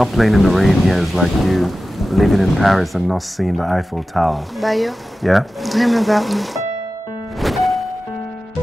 Not playing in the rain here is like you living in Paris and not seeing the Eiffel Tower. Bayo, Yeah? dream about me.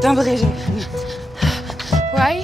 D'un Brigitte. Why?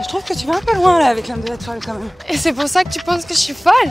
Je trouve que tu vas un peu loin là avec l'homme de l'étoile quand même. Et c'est pour ça que tu penses que je suis folle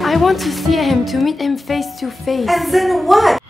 I want to see him, to meet him face to face. And then what?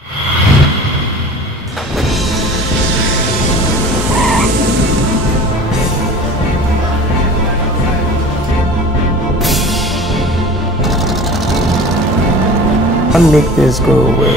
I'll make this go away.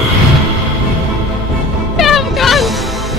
I'm gone!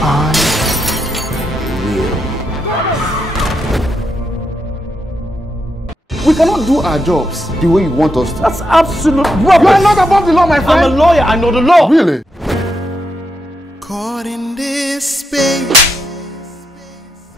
I will. We cannot do our jobs the way you want us to. That's absolute You are not above the law, my friend. I'm a lawyer. I know the law. Really? Caught in this space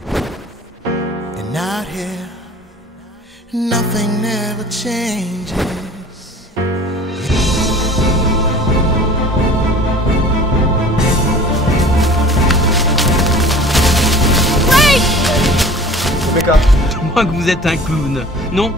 and out here, nothing ever changes. Moi que vous êtes un clown. Non,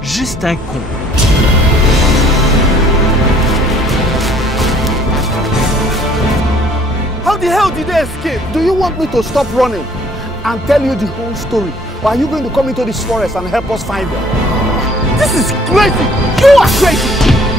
juste un con. How the hell did they escape? Do you want me to stop running and tell you the whole story? Or are you going to come into this forest and help us find them? This is crazy! You are crazy!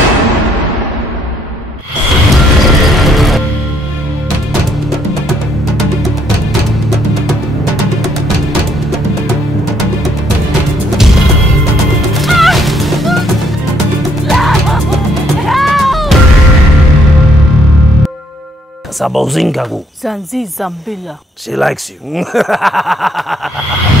kasaba uzinga ku Zanzi Zambila. she likes you